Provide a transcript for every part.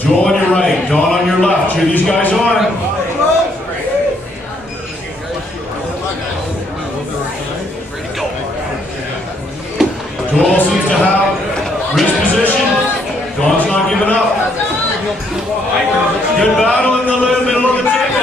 Joel on your right, Don on your left. Cheer these guys on. Joel seems to have wrist position. Don's not giving up. Good battle in the middle of the table.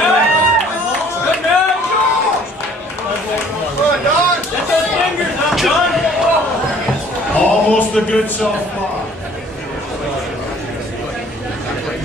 Almost a good self-block.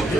And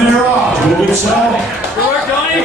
they're off. Joel good sell.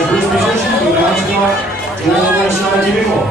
First position, the bounce off. Joel will start the middle.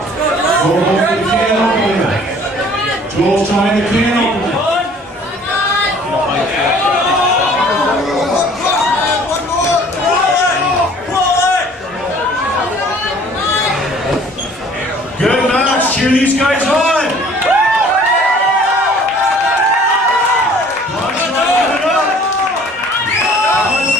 Joel hoping the can opener. Joel's trying the can opener.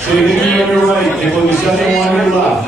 Shane Dickey on your right, Nicholas Luciano on your left.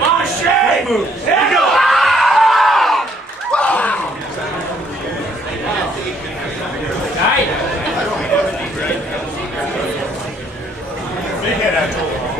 On, Shay! There you go!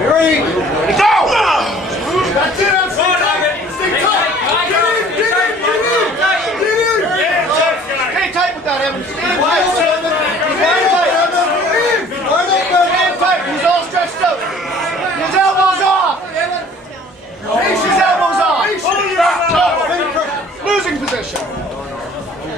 Ready? Go! That's it, I'm Stay tight! Get in, get in, get in! Get in! Stay tight with that, Evan. Stay tight. Stay tight. Stay tight. He's all stretched out. His elbows off. Face his elbows off. Stop. Go. Losing position.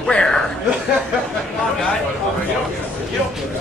Where?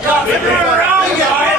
Stop. Rip her around, guy.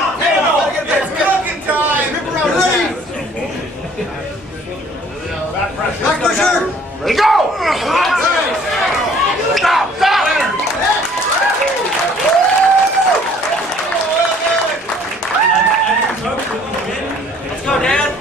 It's cooking time. Rip her around. Ready? Back pressure. Ready, go. Stop. Stop. Let's go, Dad.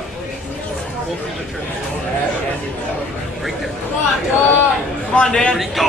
Come on, Dad. Go.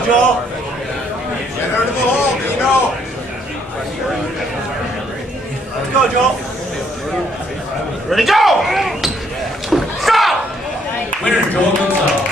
go, Joel. Get her to the hole, Dino. Let's go, Joel. Ready, go! Stop! Winner, Joel Gonzalez.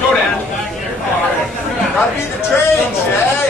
Go, Dad. Gotta be the train, Shay.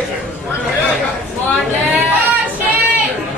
Come on, Dad! Shane! Come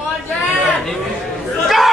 on, Dad! Go!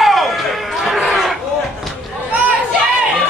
Come on, Shane!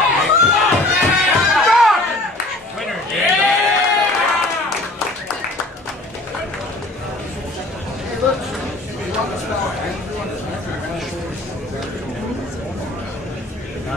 Stop!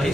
Come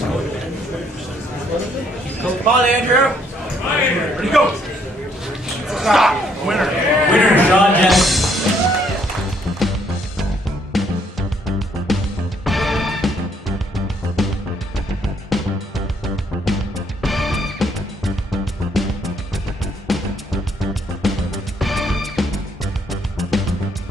on, Andrew. Ready, go. Stop.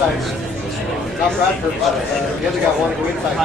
Inside. Not Bradford, but uh, the other guy want to go inside.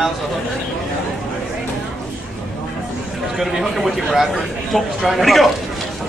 He's going to be hooking with you, Bradford. He's trying to Ready, go.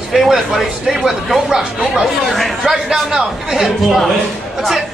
Stay with it, buddy. Stay with it. Don't rush. Don't rush. Drag it down now. Give it a hit. Good pull, eh? That's it.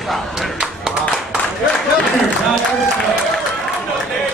Winner, John Everett.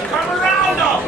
Come around up.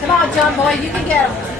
Come on, John Boy, you can get him.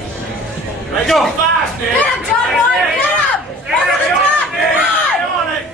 Ready, go. Fast, Get him, John Boy, get him! Over the top, come on! on it.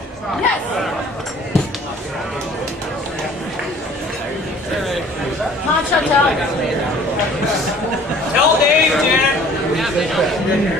Yes! Come on, Tell Dave, Janet.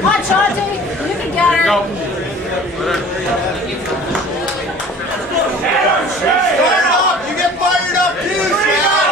On, Shanti, you can get her. Start up. You get fired up too, Chad.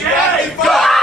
Hey, fire.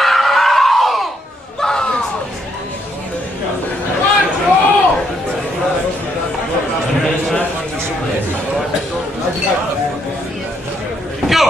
Go.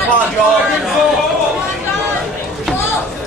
Come on, John.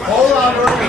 Hold on, Murphy.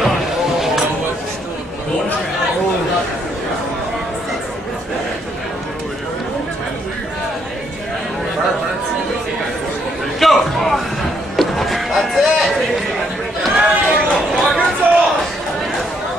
Go. That's it.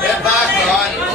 Get back, Ron. Oh, yeah, baby! Keep that shoulder in! Keep that shoulder in! Just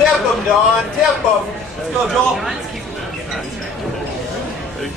tip him, Don. Tip him. Let's go, Joel.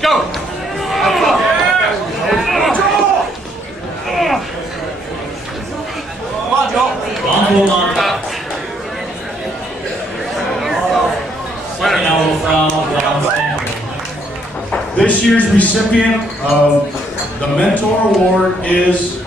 Go. Come on, Joel. On hold on top. Second out from Ron Stanley. This year's recipient of the Mentor Award is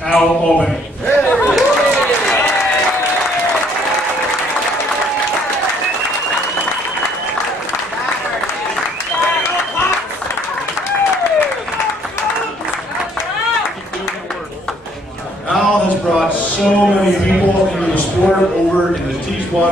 Al Albany.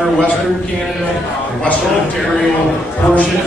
Teeswater, Western Canada, Western Ontario portion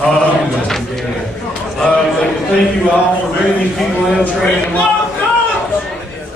of Western Canada. Uh, I'd like to thank you all for bringing these people in, training them up.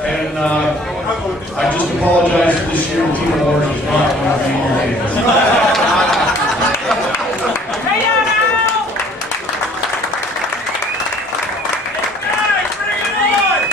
And uh, I just apologize that this year the team award is not going to be Hey, now!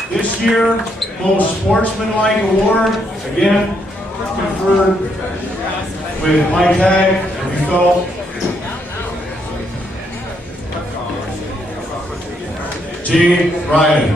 This year, most sportsmanlike award, again, conferred with Mike Hag, and we felt Gene Ryan.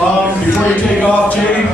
Um, before you take off, Jay,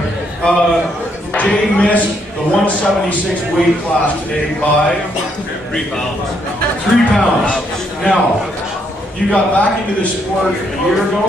uh, Jay missed the 176 weight by Three pounds. three pounds. Now, you got back into this sport a year ago.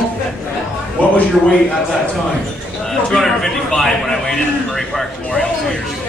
What was your weight at that time? Uh, 255 when I weighed in at the Murray Park Memorial two years ago.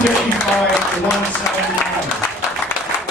255 to 179.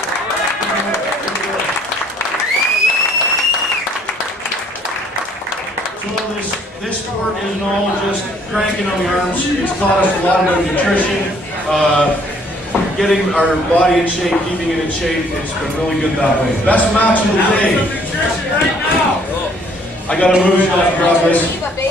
So this, this sport isn't all just cranking on the arms. It's taught us a lot about nutrition, uh, getting our body in shape, keeping it in shape. It's been really good that way. Best match of the day. I got a off, grab this. I'll be.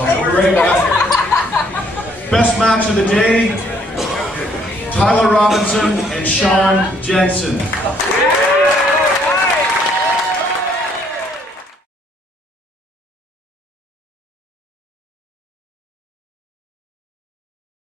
Best match of the day, Tyler Robinson and Sean Jensen.